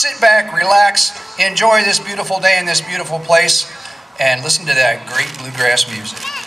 sit back, relax, enjoy this beautiful day in this beautiful place, and listen to that great bluegrass music.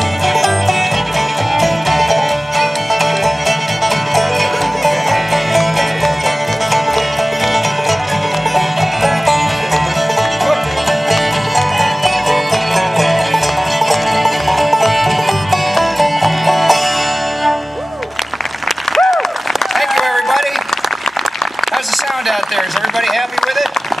Sound out there? Is everybody happy with it?